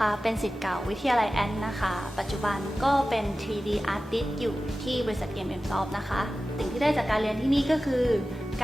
นะคะเป็นสิทธิ์เก่าวิทยาลัยแอนนะคะ ปัจจุบันก็เป็น 3D Artist อยู่ที่บริษัท MM Soft นะคะ สิ่งที่ได้จากการเรียนที่นี่ก็คือ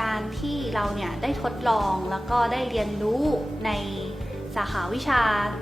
การที่เราเนี่ยได้ทดลองแล้วก็ได้เรียนรู้ในสาขาวิชา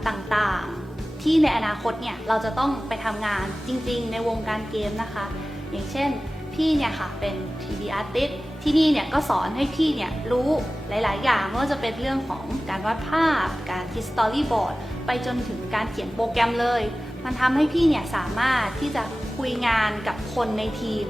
ต่างๆ ที่ในอนาคตเนี่ยเราจะต้องไปทำงานจริงๆ ในวงการเกมนะคะ อย่างเช่น พี่เนี่ยค่ะเป็น 3D artist ที่นี่เนี่ยก็สอนให้พี่เนี่ยรู้หลาย ๆ อย่างไม่ว่าจะเป็นเรื่องของการวาดภาพ การคิดสตอรี่บอร์ดไปจนถึงการเขียนโปรแกรมเลย มันทำให้พี่เนี่ยสามารถที่จะคุยงานกับคนในทีม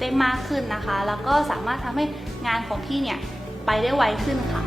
ได้มากขึ้นนะคะ แล้วก็สามารถทำให้งานของพี่เนี่ยไปได้ไวขึ้นค่ะ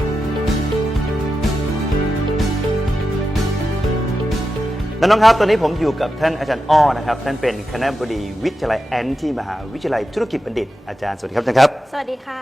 น้องครับ ตอนนี้ผมอยู่กับท่านอาจารย์อ้อนะครับ ท่านเป็นคณะบดีวิทยาลัยแอนที่มหาวิทยาลัยธุรกิจบัณฑิต อาจารย์สวัสดีครับอาจารย์ครับ สวัสดีค่ะ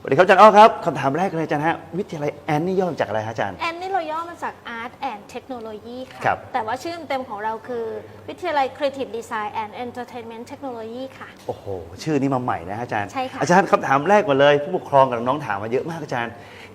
สวัสดีครับอาจารย์อ้อครับคำถามแรกเลยอาจารย์ฮะ วิทยาลัยแอนนี่ย่อมาจากอะไรฮะอาจารย์ แอนนี่เราย่อมาจาก Art and Technology ค่ะ ครับ แต่ว่าชื่อเต็มของเราคือวิทยาลัย Creative Design and Entertainment Technology ค่ะ โอ้โห ชื่อนี้มาใหม่นะฮะอาจารย์ ใช่ค่ะ อาจารย์คำถามแรกมาเลย ผู้ปกครองกับน้องๆถามมาเยอะมากอาจารย์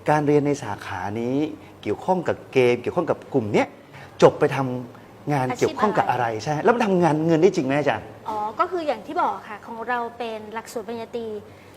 การเรียนในสาขานี้เกี่ยวข้องกับเกม เกี่ยวข้องกับกลุ่มเนี้ยจบไปทำ งานเกี่ยวข้องกับอะไรใช่ แล้วมันทำงานเงินได้จริงไหมอาจารย์ อ๋อ ก็คืออย่างที่บอกค่ะ ของเราเป็นหลักสูตรปริญญาตรี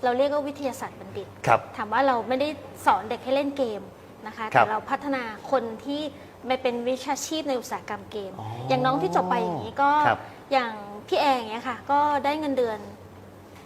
เราเรียกว่าวิทยาศาสตร์บัณฑิต ครับ ถามว่าเราไม่ได้สอนเด็กให้เล่นเกมนะคะครัแต่บเราพัฒนาคนที่ไปเป็นวิชาชีพในอุตสาหกรรมเกมอ๋อออย่างน้องที่จบไปอย่างนี้ก็ครับอย่างพี่แอร์อย่างเงี้ยค่ะ ก็ได้เงินเดือน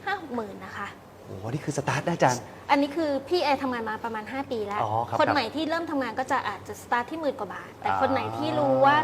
ห้าหกหมื่นนะคะ โอ้โหนี่คือสตาร์ทนะอาจารย์ อันนี้คือพี่แอร์ทำงานมาประมาณ 5 ปีแล้ว อ๋อครับคนครับใหม่ที่เริ่มทำงานก็จะอาจจะสตาร์ทที่หมื่นกว่าบาท แต่อ่าคนไหนที่รู้ว่า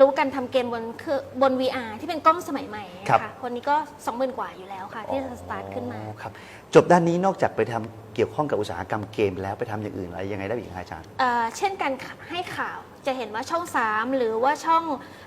รู้การทำเกมบนคือบน VR ที่เป็นกล้องสมัยใหม่ครับ ค่ะคนนี้ก็ 20,000 กว่าอยู่แล้วค่ะ ที่จะสตาร์ทขึ้นมา อ๋อครับ จบด้านนี้นอกจากไปทำเกี่ยวข้องกับอุตสาหกรรมเกมแล้วไปทำอย่างอื่นอะไรยังไงได้อีกครับอาจารย์ เอ่อเช่นการให้ข่าวจะเห็นว่าช่อง 3 หรือว่าช่อง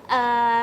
เออ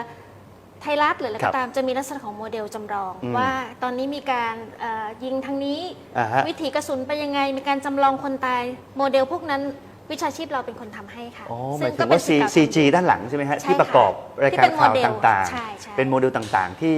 ไทยรัฐหรืออะไรครัก็บตามจะมีลักษณะของโมเดลจำลอง อืมว่าตอนนี้มีการเอ่อยิงทางนี้ อ่าฮะ วิถีกระสุนไปยังไง มีการจำลองคนตาย โมเดลพวกนั้นวิชาชีพเราเป็นคนทำให้ค่ะอ๋อหซึ่มายงถึก็งเป็ว่านสิ่งเก่า CG ด้านหลังใช่ไหมฮะ ใช่ที่ประกอบค่ะรายการที่เป็นข่าวโมเดลต่างใช่ใช่ ๆ เป็นโมเดลต่างๆ ที่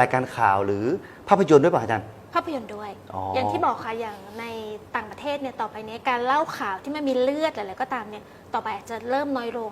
รายการข่าวหรือภาพยนตร์ด้วยป่ะอาจารย์ ภาพยนตร์ด้วย อ๋อออย่างที่บอกค่ะ อย่างในต่างประเทศเนี่ย ต่อไปเนี้การเล่าข่าวที่ไม่มีเลือดอะไรก็ตามเนี่ย ต่อไปอาจจะเริ่มน้อยลง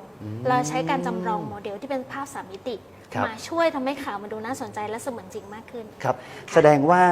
เราใช้การจำลองโมเดลที่เป็นภาพสามมิติ ครับ มาช่วยทำให้ข่าวมันดูน่าสนใจและเสมือนจริงมากขึ้น ครับ แสดงว่า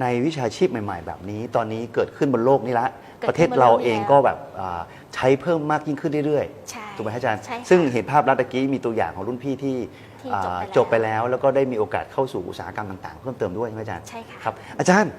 ในวิชาชีพใหม่ ๆ แบบนี้ ตอนนี้เกิดขึ้นบนโลกนี้ละ เกิดขึ้นประเทศเราบนโลกนี้เองก็แบบอ่าใช้เพิ่มมากยิ่งขึ้นเรื่อยใช่ๆถูกไหมฮะอาจารย์ ใช่ค่ะซึ่งเห็นภาพลัดตะกี้มีตัวอย่างของรุ่นพี่ที่ที่อ่าจจบบไปไปแล้วแล้วแล้วก็ได้มีโอกาสเข้าสู่อุตสาหกรรมต่างๆ เพิ่มเติมด้วยใช่ไหมอาจารย์ ใช่ค่ะครับ อาจารย์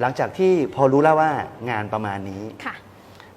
หลังจากที่พอรู้แล้วว่างานประมาณนี้ ค่ะ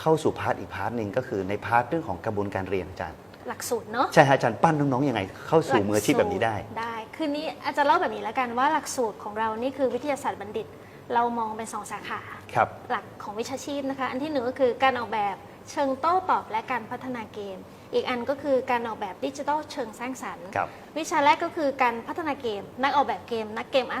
เข้าสู่พาร์ทอีกพาร์ทหนึ่งก็คือในพาร์ทเรื่องของกระบวนการเรียนอาจารย์ หลักสูตรเนาะใช่ฮะอาจารย์ปั้นน้องๆยังไง เข้าสู่มืออาชีพแบบนี้ได้ ได้ คืนนี้อาจจะเล่าแบบนี้แล้วกันว่าหลักสูตรของเรานี่คือวิทยาศาสตร์บัณฑิต เรามองเป็นสองสาขาครับหลักของวิชาชีพนะคะ อันที่หนึ่งก็คือการออกแบบเชิงโต้ตอบและการพัฒนาเกม อีกอันก็คือการออกแบบดิจิทัลเชิงสร้างสรรค์ครับวิชาแรกก็คือการพัฒนาเกม นักออกแบบเกม นักเกมอา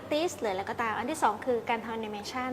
ร์ติสหรืออะไรก็ตาม อันที่สองคือการทำแอนิเมชัน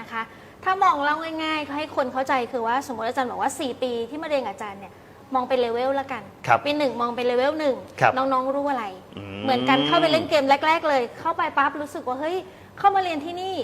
นะคะ ถ้ามองเล่าง่ายๆให้คนเข้าใจคือว่าสมมติอาจารย์บอกว่า 4 ปีที่มาเรียนกับอาจารย์เนี่ย มองเป็นเลเวลละกันครับปีหนึ่งมองเป็นเลเวลหนึ่งครับน้องๆรู้อะไร อืม เหมือนกันเข้าไปเล่นเกมแรก ๆ เลย เข้าไปปั๊บรู้สึกว่าเฮ้ยเข้ามาเรียนที่นี่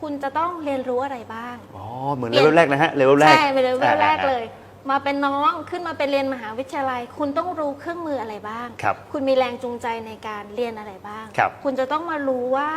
คุณจะต้องเรียนรู้อะไรบ้าง อ๋อเหมือนเปเลลี่ยนเวลแรกนะฮะเลเวลแรกใช่เป็นเลเวลแรกอ่าเลย มาเป็นน้องขึ้นมาเป็นเรียนมหาวิทยาลัย คุณต้องรู้เครื่องมืออะไรบ้าง ครับ คุณมีแรงจูงใจในการเรียนอะไรบ้างครับคุณจะต้องมารู้ว่า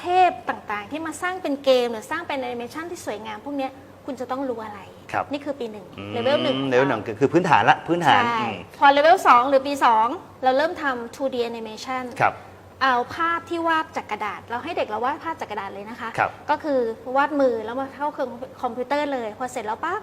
เทพต่างๆ ที่มาสร้างเป็นเกมหรือสร้างเป็นแอนิเมชันที่สวยงามพวกเนี้ยคุณจะต้องรู้อะไร ครับนี่คือปีหนึ่งอืมเลเวลหนึ่งเลเวลหนึ่งคือคือพื้นฐานละพื้นฐานใช่อืมพอเลเวล2หรือปี 2 เราเริ่มทำ 2D animation ครับเอาภาพที่วาดจากกระดาษ เราให้เด็กเราวาดภาพจากกระดาษเลยนะคะครับก็คือวาดมือแล้วมาเข้าเครื่องคอมพิวเตอร์เลย พอเสร็จแล้วปั๊บ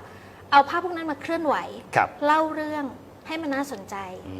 เอาภาพพวกนั้นมาเคลื่อนไหวครับเล่าเรื่องให้มันน่าสนใจอื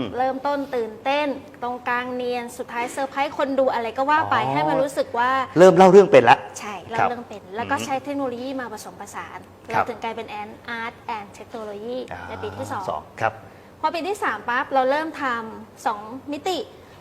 ม เริ่มต้นตื่นเต้น ตรงกลางเนียนสุดท้ายเซอร์ไพรส์คนดูอะไรก็ว่าไปอ๋อ ให้มันรู้สึกว่าเริ่มเล่าเรื่องเป็นละ ใช่เราครับเรื่องเป็น แล้วก็อืมใช้เทคโนโลยีมาผสมผสานครัเราบ ถึงกลายเป็นแอนอาร์ตแอนเทคโนโลยีในปีที่สองสองครับ พอปีที่ 3ปั๊บเราเริ่มทำสองมิติ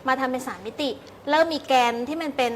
มาทำเป็น 3 มิติ เริ่มมีแกนที่มันเป็น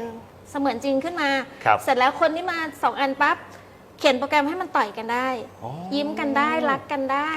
เสมือนจริงขึ้นมา ครับ เสร็จแล้วคนที่มา 2 อันปั๊บเขียนโปรแกรมให้มันต่อยกันได้ อ๋อ ยิ้มกันได้รักกันได้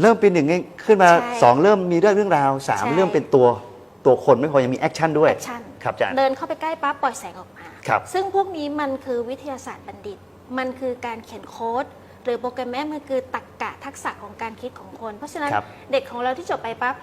เริ่มเป็นหนึ่งเองขึ้นมา ใช่สองเริ่มมีเรื่องเรื่องราวสามใช่เริ่มเป็นตัวตัวคนไม่พอยังมีแอคชั่นด้วย แอคชั่นครับอาจารย์ เดินเข้าไปใกล้ปั๊บปล่อยแสงออกมา ครับ ซึ่งพวกนี้มันคือวิทยาศาสตร์บัณฑิต มันคือการเขียนโค้ด หรือโปรแกรมแม่มันคือตรรกกะทักษะของการคิดของคน เพราะฉะนั้นครับ เด็กของเราที่จบไปปั๊บ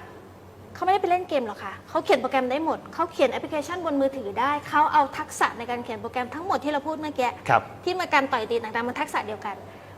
เขาไม่ได้ไปเล่นเกมหรอกค่ะเขาเขียนโปรแกรมได้หมด เขาเขียนแอปพลิเคชันบนมือถือได้ เขาเอาทักษะในการเขียนโปรแกรมทั้งหมดที่เราพูดเมื่อกี้ ครับ ที่มาการต่อยตีต่างๆมันทักษะเดียวกัน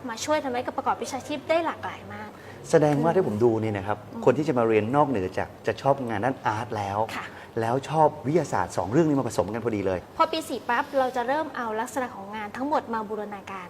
มาช่วยทำให้กับประกอบวิชาชีพได้หลากหลายมาก แสดงว่าที่ผมดูเนี่ยนะครับ คนที่จะมาเรียนนอกเหนือจากจะชอบงานด้านอาร์ตแล้ว ค่ะ แล้วชอบวิทยาศาสตร์สองเรื่องนี้มาผสมกันพอดีเลย พอปีสี่ปั๊บเราจะเริ่มเอาลักษณะของงานทั้งหมดมาบูรณาการ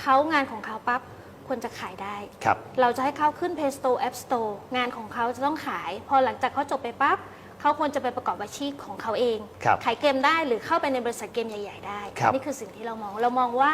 เขางานของเขาปั๊บควรจะขายได้ ครับ เราจะให้เขาขึ้น Play Store App Store งานของเขาจะต้องขาย พอหลังจากเขาจบไปปั๊บเขาควรจะไปประกอบอาชีพของเขาเอง ครับขายเกมได้หรือเข้าไปในบริษัทเกมใหญ่ ๆ ได้ครับนี่คือสิ่งที่เรามองเรามองว่า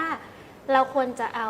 เราควรจะเอา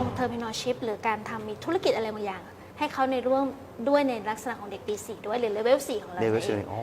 entrepreneurship หรือการทำมีธุรกิจอะไรบางอย่าง ให้เขาในร่วมด้วยในลักษณะของเด็กปี 4 ด้วยหรือ level 4ของเราเลเวลเอสี่ง อ๋อ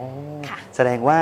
ค่ะ แสดงว่า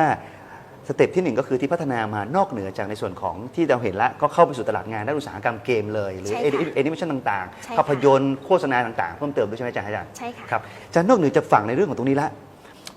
สเต็ปที่หนึ่งก็คือที่พัฒนามานอกเหนือจากในส่วนของที่เราเห็นแล้วก็เข้าไปสู่ตลาดงานด้านอุตสาหกรรมเกมเลย หรือใช่เอค่ะนิเมชันต่างใช่ๆค่ะ ภาพยนตร์โฆษณาต่างๆ เพิ่มเติมด้วยใช่ไหมอาจารย์อาจารย์ใช่ค่ะ ครับอาจารย์นอกเหนือจากฝั่งในเรื่องของตรงนี้ละ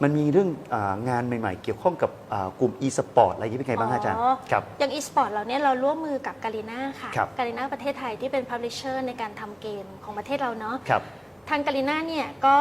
มันมีเรื่องอางานใหม่ๆ เกี่ยวข้องกับอ่ากลุ่ม e-sport อะไรอย่างนี้เป็นไงบ้างฮะอาจารย์อ๋อครับอย่าง e-sport เราเนี่ยเราร่วมมือกับกาลิน่าค่ะครับกาลิน่าประเทศไทยที่เป็น publisher ในการทำเกมของประเทศเราเนาะครับทางกาลิน่าเนี่ยก็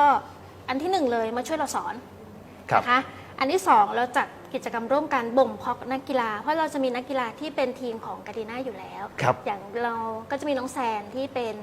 อันที่หนึ่งเลยมาช่วยเราสอนครับนะคะอันที่สองเราจัดกิจกรรมร่วมกันบ่มเพาะนักกีฬา เพราะเราจะมีนักกีฬาที่เป็นทีมของกาลิน่าอยู่แล้วครับอย่างเราก็จะมีน้องแซนที่เป็น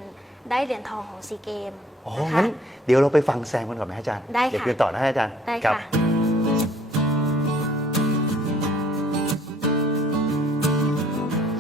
ได้เหรียญทองของซีเกม อ๋อนะคะงั้นเดี๋ยวเราไปฟังแซมกันก่อนไหมฮะอาจารย์ได้ค่ะ เดี๋ยวคุยกันต่อนะฮะอาจารย์ได้ครัค่ะบ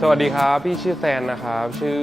สวัสดีครับ พี่ชื่อแซนนะครับ ชื่อ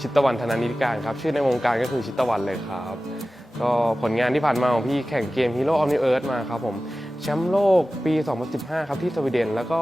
ชิตตะวันธนานิติการครับ ชื่อในวงการก็คือชิตตะวันเลยครับ ก็ผลงานที่ผ่านมาของพี่แข่งเกม Hero of New Earth มาครับผม แชมป์โลกปี 2015 ครับที่สวีเดน แล้วก็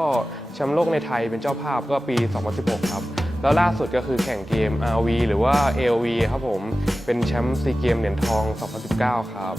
แชมป์โลกในไทยเป็นเจ้าภาพก็ปี 2016 ครับ แล้วล่าสุดก็คือแข่งเกม RV หรือว่า AOV ครับผม เป็นแชมป์ซีเกมเหรียญทอง 2019 ครับ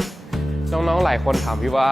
น้องๆ หลายคนถามพี่ว่า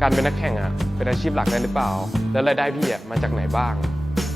การเป็นนักแข่งอะเป็นอาชีพหลักได้หรือเปล่า แล้วรายได้พี่อะมาจากไหนบ้าง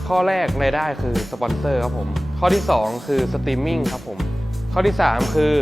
ข้อแรกรายได้คือสปอนเซอร์ครับผม ข้อที่ 2 คือสตรีมมิ่งครับผม ข้อที่ 3 คือ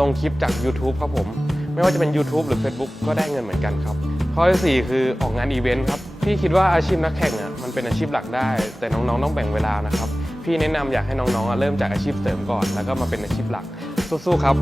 ลงคลิปจาก YouTube ครับผม ไม่ว่าจะเป็น YouTube หรือ Facebook ก็ได้เงินเหมือนกันครับ ข้อทีสี่4 คือออกงานอีเวนต์ครับ พี่คิดว่าอาชีพนักแข่งอะมันเป็นอาชีพหลักได้ แต่น้องๆต้องแบ่งเวลานะครับ พี่แนะนำอยากให้น้องๆอะเริ่มจากอาชีพเสริมก่อน แล้วก็มาเป็นอาชีพหลักสู้ๆครับ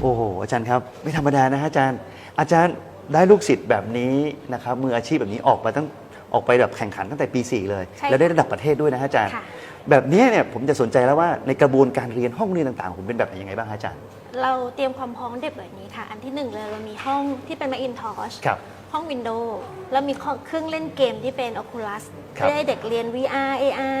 โอ้โหอาจารย์ครับ ไม่ธรรมดานะฮะอาจารย์ อาจารย์ได้ลูกศิษย์แบบนี้นะครับมืออาชีพแบบนี้ออกมาตั้งออกไปแบบแข่งขันตั้งแต่ปี 4 เลยใช่ค่ะแล้วได้ระดับประเทศด้วยนะฮะอาจารย์ค่ะ แบบนี้เนี่ยผมจะสนใจแล้วว่าในกระบวนการเรียนห้องเรียนต่างๆ ผมเป็นแบบไหนยังไงบ้างฮะอาจารย์ เราเตรียมความพร้อมเด็กแบบนี้ค่ะ อันที่หนึ่งเลยเรามีห้องที่เป็น Macintosh ครับห้อง Windows แล้วมีเครื่องเล่นเกมที่เป็น Oculus ครับเพื่อให้เด็กเรียน VR AR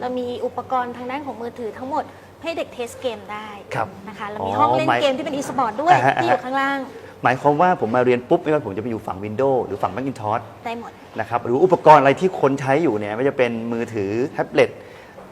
เรามีอุปกรณ์ทางด้านของมือถือทั้งหมดให้เด็กเทสเกมได้ครับนะคะเราอ๋อมีห้องเล่นหมายเกมที่เป็น e-sport ด้วยอ่าฮะที่อยู่ข้างล่าง หมายความว่าผมมาเรียนปุ๊บไม่ว่าผมจะไปอยู่ฝั่ง Windows หรือฝั่ง Macintosh ได้หมดนะครับหรืออุปกรณ์อะไรที่คนใช้อยู่เนี่ยไม่ว่าจะเป็นมือถือแท็บเล็ต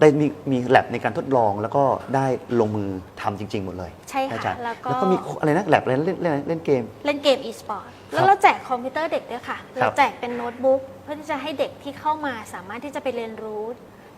ได้มีมีแลบในการทดลองแล้วก็ได้ลงมือทำจริง ๆ หมดเลยใช่ค่ะอาจารย์แล้วก็ แล้วก็มีอะไรนะแลบอะไรนะเล่นเล่นเล่นเกม เล่นเกม e-sport แล้วเราแจกคอมพิวเตอร์เด็กด้วยค่ะครัเราบแจกเป็นโน้ตบุ๊กเพื่อที่จะให้เด็กที่เข้ามาสามารถที่จะไปเรียนรู้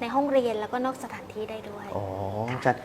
ในห้องเรียนแล้วก็นอกสถานที่ได้ด้วย อ๋ออาจารย์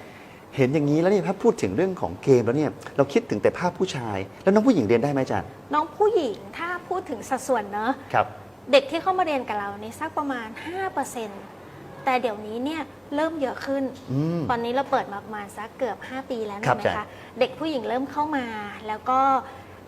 เห็นอย่างนี้แล้วเนี่ยถ้าพูดถึงเรื่องของเกมแล้วเนี่ยเราคิดถึงแต่ภาพผู้ชาย แล้วน้องผู้หญิงเรียนได้ไหมอาจารย์น้องผู้หญิงถ้าพูดถึงสัดส่วนเนอะครับ เด็กที่เข้ามาเรียนกับเรานี่สักประมาณ 5% แต่เดี๋ยวนี้เนี่ยเริ่มเยอะขึ้น อืม ตอนนี้เราเปิดมาประมาณสักเกือบ 5 ปีแล้วครันะบไหมอาจารคะย์เด็กผู้หญิงเริ่มเข้ามา แล้วก็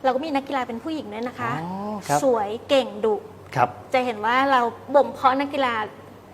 เราก็มีนักกีฬาเป็นผู้หญิงด้วยนะคะ อ๋อครับ สวยเก่งดุ ครับ จะเห็นว่าเราบ่มเพาะนักกีฬา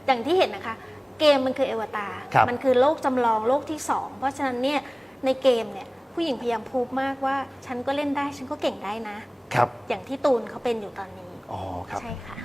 อย่างที่เห็นนะคะ เกมมันคือเอวตารครับ มันคือโลกจำลองโลกที่สองเพราะฉะนั้นเนี่ยในเกมเนี่ยผู้หญิงพยายามพูดมากว่า ฉันก็เล่นได้ฉันก็เก่งได้นะ ครับ อย่างที่ตูนเขาเป็นอยู่ตอนนี้ อ๋อครับ ใช่ค่ะ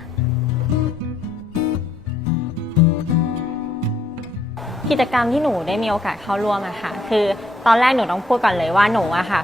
กิจกรรมที่หนูได้มีโอกาสเข้าร่วมอะค่ะ คือตอนแรกหนูต้องพูดก่อนเลยว่าหนูอะค่ะ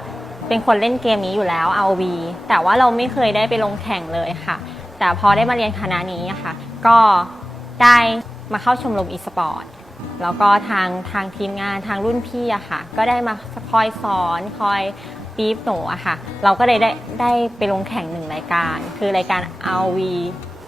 เป็นคนเล่นเกมนี้อยู่แล้ว RV แต่ว่าเราไม่เคยได้ไปลงแข่งเลยค่ะ แต่พอได้มาเรียนคณะนี้อะค่ะ ก็ได้มาเข้าชมรม e-sport แล้วก็ทางทางทีมงานทางรุ่นพี่อะค่ะ ก็ได้มาคอยสอนคอยปี๊บหนูอะค่ะ เราก็เลยได้ได้ไปลงแข่งหนึ่งรายการ คือรายการ RV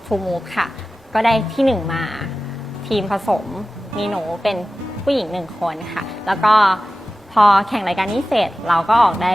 to Move ค่ะ ก็ได้ที่หนึ่งมาทีมผสม มีหนูเป็นผู้หญิงหนึ่งคนค่ะ แล้วก็พอแข่งรายการนี้เสร็จเราก็ออกได้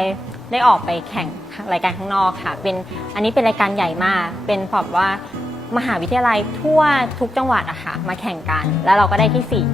ได้ออกไปแข่งรายการข้างนอกค่ะ เป็นอันนี้เป็นรายการใหญ่มาก เป็นแบบว่ามหาวิทยาลัยทั่วทุกจังหวัดอะค่ะมาแข่งกัน แล้วเราก็ได้ที่สี่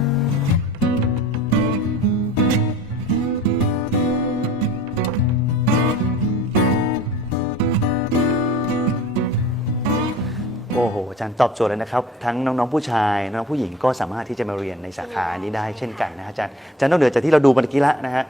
โอ้โหอาจารย์ตอบโจทย์เลยนะครับ ทั้งน้อง ๆ ผู้ชายน้องๆผู้หญิงก็สามารถที่จะมาเรียนในสาขานี้ได้เช่นกันนะฮะอาจารย์อาจารย์นอกเหนือจากที่เราดูเมื่อกี้ละนะฮะ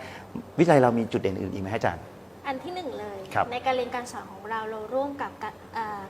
วิทยาลัยเรามีจุดเด่นอื่นอีกไหมฮะอาจารย์ อันที่หนึ่งเลย ครับในการเรียนการสอนของเราเราร่วมกับ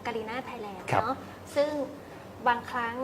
การีนาไทยแลนด์ครับ เนาะซึ่งบางครั้ง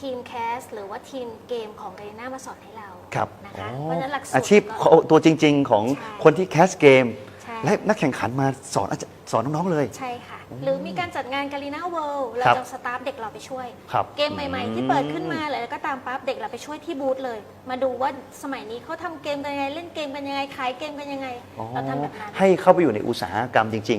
ทีมแคส หรือว่าทีมเกมของการีนามาสอนให้เราครับนะคะอ๋อเพราะฉะนั้นหลักสูตรอาชีพก็ตัวจริง ๆ ของใช่ คนที่แคสเกม ใช่และนักแข่งขันมาสอนอาจารย์สอนน้อง ๆ เลย ใช่ค่ะ หรือมีการจัดงานการีนาเวิลด์เราครับจะสตาฟเด็กเราไปช่วย ครับเกมใหม่ ๆ ที่เปิดขึ้นมาเลยแล้วก็ตามปั๊บเด็กเราไปช่วยที่บูธเลย มาดูว่าสมัยนี้เขาทำเกมกันยังไง เล่นเกมกันยังไงขายเกมกันยังไง อ๋อเราทำแบบนั้น ให้เข้าไปอยู่ในอุตสาหกรรมจริง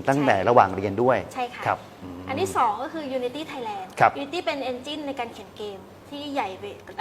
ๆ ตั้งแต่ระหว่างเรียนด้วยใช่ค่ะ ครับม อันที่ 2 ก็คือ Unity Thailand ครับ Unity เป็น engine ในการเขียนเกมที่ใหญ่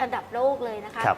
ระดับโลกเลยนะคะ ครับ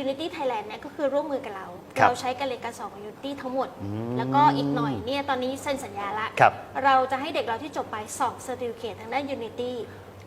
Unity Thailand เนี่ยก็คือร่วมมือกับเรา ครับเราใช้การเรียนการสอนของ Unity ทั้งหมด อืมแล้วก็อีกหน่อยเนี่ยตอนนี้เซ็นสัญญาละครับ เราจะให้เด็กเราที่จบไปสอบ certificate ทางด้าน Unity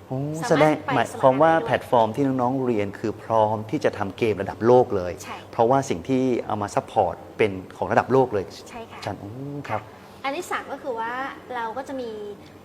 โอ้สามารถแสดงไปหมายสมัครความว่าได้ด้วยแพลตฟอร์มที่น้องๆเรียนคือพร้อมที่จะทำเกมระดับโลกเลย ใช่ เพราะว่าสิ่งที่เอามาซัพพอร์ตเป็นของระดับโลกเลยใช่ค่ะ อาจารย์โอ้ครับ อันที่สามก็คือว่าเราก็จะมี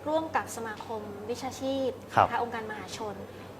ร่วมกับสมาคมวิชาชีพครับ นะคะองค์การมหาชน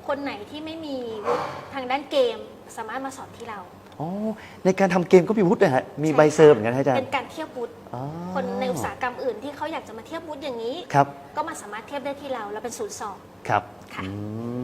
คนไหนที่ไม่มีวุฒิทางด้านเกม สามารถมาสอนที่เรา อ๋อ ในการทำเกมก็มีวุฒินะฮะ มีใบเซอร์เหมือนกันนะอาจารเป็ย์นการเทียบวุฒิอ๋อคนในอุตสาหกรรมอื่นที่เขาอยากจะมาเทียบวุฒิอย่างนี้ ครับ ก็มาสามารถเทียบได้ที่เราเราเป็นศูนย์สอบ ครับค่ะอื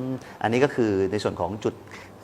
มอันนี้ก็คือในส่วนของจุด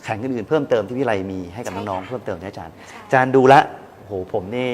แข่งอื่นๆเพิ่มเติมที่วิไลมีให้กับใช่น้อง ๆ ค่ะ เพิ่มเติมนะอาจารย์ ใช่ อาจารย์ดูละโอ้โหผมนี่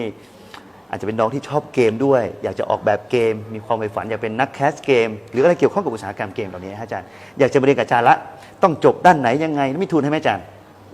อาจจะเป็นน้องที่ชอบเกมด้วย อยากจะออกแบบเกม มีความใฝ่ฝันอยากเป็นนักแคสเกม หรืออะไรเกี่ยวข้องกับอุตสาหกรรมเกมเหล่านี้นะฮะอาจารย์ อยากจะมาเรียนกับอาจารย์ละ ต้องจบด้านไหนยังไงแล้วมีทุนให้ไหมอาจารย์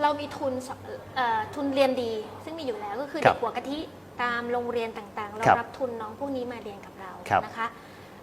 เรามีทุนสเอ่อทุนเรียนดี ซึ่งมีอยู่แล้วก็คือครัเด็บกหัวกะทิตามโรงเรียนต่างๆ เราครับรับทุนน้องพวกนี้มาเรียนกับเราครับ นะคะ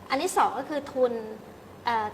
อันที่สองก็คือทุน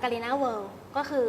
การีนาเวิลด์ก็คือ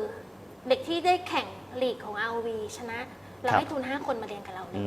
เด็กที่ได้แข่งลีกของ ROV ชนะ เราให้ทุน 5 คนมาเรียนกับเราเลย อื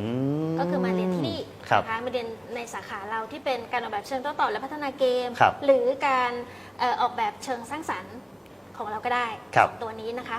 ก็คือมาเรียนที่นี่ครับ นะคะมาเรียนในสาขาเราที่เป็นการออกแบบเชิงโต้ตอบและพัฒนาเกม ครับหรือการเอ่อออกแบบเชิงสร้างสรรค์ของเราก็ได้ครับ สองตัวนี้นะคะ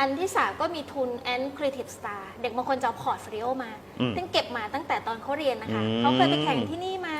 อันที่ 3 ก็มีทุน and creative star เด็กบางคนจะเอาพอร์ตโฟลิโอมาอืมซึ่งเก็บมาตั้งแต่ตอนเขาเรียนนะคะ อืม เขาเคยไปแข่งที่นี่มา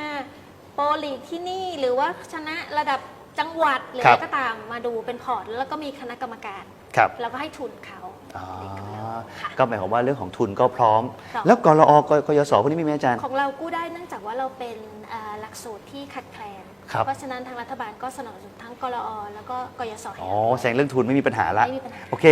โปรลีกที่นี่หรือว่าชนะระดับจังหวัดหรือครัอะบไรก็ตามมาดูเป็นพอร์ต แล้วก็มีคณะกรรมการ ครับ แล้วก็ให้ทุนเขาอ๋อเรียนกับเราค่ะ ก็หมายความว่าเรื่องของทุนก็พร้อม พร้อม แล้วกรอกกยศพวกนี้มีไหมอาจารย์ ของเรากู้ได้เนื่องจากว่าเราเป็นเอ่อหลักสูตรที่ขัดแคลนครับ เพราะฉะนั้นทางรัฐบาลก็สนับสนุนทั้งกรอแล้วก็กยศให้ อ๋อเราแสดงเรื่องทุนไม่มีปัญหาละไม่มีปัญหาโอเค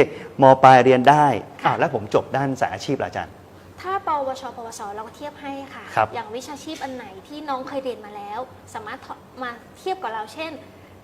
มปลายเรียนได้ค่ะ อ้าวแล้วผมจบด้านสายอาชีพล่ะอาจารย์ ถ้าปวช ปวส เราก็เทียบให้ค่ะ ครับ อย่างวิชาชีพอันไหนที่น้องเคยเรียนมาแล้ว สามารถมาเทียบกับเราเช่น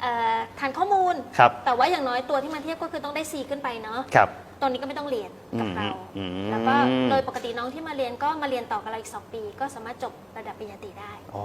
เอ่อฐานข้อมูล ครับแต่ว่าอย่างน้อยตัวที่มาเทียบก็คือต้องได้ C ขึ้นไปเนาะ ครับต รงนี้ก็ไม่ต้องเรียนกับเรา อืมอืม แล้วก็โดยปกติน้องที่มาเรียนก็มาเรียนต่อกับเราอีก2ปี ก็สามารถจบระดับปริญญาตรีได้ อ๋อ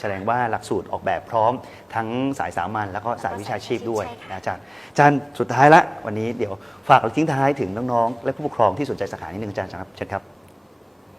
แสดงว่าหลักสูตรออกแบบพร้อม ทั้งสายสามัญแล้วก็สายวิชาชีพด้วยใช่ค่ะ นะอาจารย์อาจารย์สุดท้ายละวันนี้เดี๋ยวฝากเราทิ้งท้ายถึงน้องๆ และผู้ปกครองที่สนใจสาขานี้หนึ่งอาจารย์ครับเชิญครับ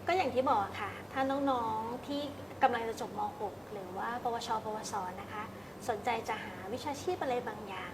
ก็อย่างที่บอกค่ะ ถ้าน้องๆที่กำลังจะจบม .6 หรือว่าปวช ปวสนะคะ สนใจจะหาวิชาชีพอะไรบางอย่างนะคะ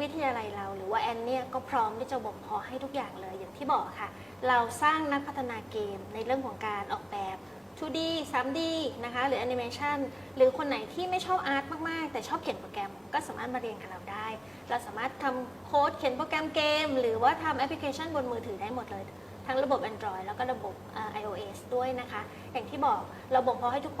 วิทยาลัยเรา หรือว่าแอนเนี่ยก็พร้อมที่จะบ่มเพาะให้ทุกอย่างเลยอย่างที่บอกค่ะ เราสร้างนักพัฒนาเกมในเรื่องของการออกแบบ 2D 3D นะคะ หรือแอนิเมชันหรือคนไหนที่ไม่ชอบอาร์ตมาก ๆ แต่ชอบเขียนโปรแกรมก็สามารถมาเรียนกับเราได้ เราสามารถทำโค้ดเขียนโปรแกรมเกม หรือว่าทำแอปพลิเคชันบนมือถือได้หมดเลย ทั้งระบบ Android แล้วก็ระบบเอ่อ iOS ด้วยนะคะ อย่างที่บอกเราบ่มเพาะให้ทุกค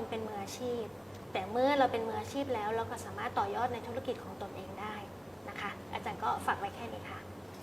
นเป็นมืออาชีพ แต่เมื่อเราเป็นมืออาชีพแล้วเราก็สามารถต่อยอดในธุรกิจของตนเอง ก็ฝากไว้แค่นี้ค่ะ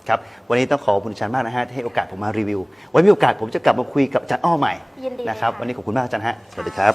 ครับวันนี้ต้องขอบคุณอาจารย์มากนะฮะที่ให้โอกาสผมมารีวิว ไว้มีโอกาสผมจะกลับมาคุยกับอาจารย์อ้อใหม่ยินดีเลยนะครับค่ะ วันนี้ขอบคุณมากอาจารย์ฮะสวัสดีครับ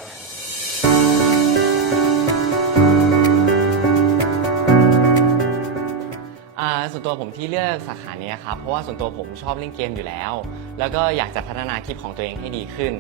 อ่าส่วนตัวผมที่เลือกสาขานี้ครับ เพราะว่าส่วนตัวผมชอบเล่นเกมอยู่แล้ว แล้วก็อยากจะพัฒนาคลิปของตัวเองให้ดีขึ้น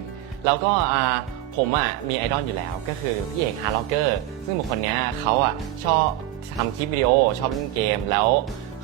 แล้วก็อ่าผมอะมีไอดอลอยู่แล้วก็คือพี่เอกฮาร์ล็อกเกอร์ซึ่งบุคคลเนี้ยเขาอะชอบ ทำคลิปวิดีโอชอบเล่นเกม แล้ว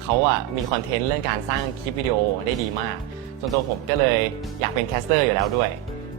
เขาอะมีคอนเทนต์เรื่องการสร้างคลิปวิดีโอได้ดีมาก ส่วนตัวผมก็เลยอยากเป็นแคสเตอร์อยู่แล้วด้วย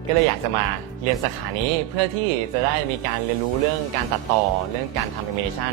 ก็เลยอยากจะมาเรียนสาขานี้เพื่อที่จะได้มีการเรียนรู้เรื่องการตัดต่อเรื่องการทำแอนิเมชัน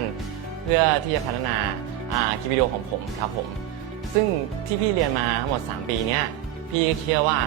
เพื่อที่จะพัฒนาคลิปวิดีโอของผมครับผม ซึ่งที่พี่เรียนมาทั้งหมด 3 ปีเนี้ยพี่เชื่อว่า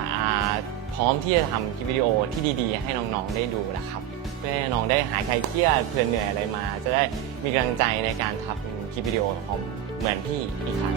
พร้อมที่จะทำคลิปวิดีโอที่ดีๆ ให้น้องๆได้ดูแล้วครับ เพื่อให้น้องได้หายคลายเครียดเพื่อเหนื่อยอะไรมา จะได้มีกำลังใจในการทำคลิปวิดีโอของเหมือนพี่อีกครั้ง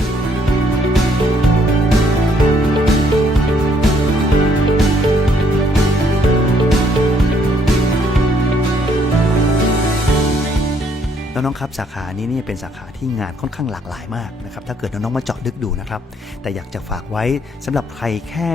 น้องๆครับสาขานี้เนี่ยเป็นสาขาที่งานค่อนข้างหลากหลายมากนะครับถ้าเกิดน้องๆมาเจาะลึกดูนะครับ แต่อยากจะฝากไว้สำหรับใครแค่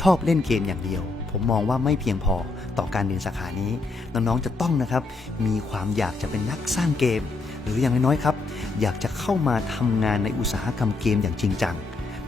ชอบเล่นเกมอย่างเดียว ผมมองว่าไม่เพียงพอต่อการเรียนสาขานี้ น้องๆจะต้องนะครับมีความอยากจะเป็นนักสร้างเกม หรืออย่างน้อยๆครับ อยากจะเข้ามาทำงานในอุตสาหกรรมเกมอย่างจริงจัง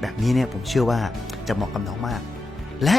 แบบนี้เนี่ยผมเชื่อว่าจะเหมาะกับน้องมาก และ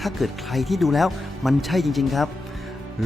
ถ้าเกิดใครที่ดูแล้วมันใช่จริง ๆครับ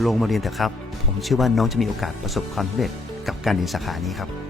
ลงมาเรียนเถอะครับ ผมเชื่อว่าน้องจะมีโอกาสประสบความสำเร็จกับการเรียนสาขานี้ครับ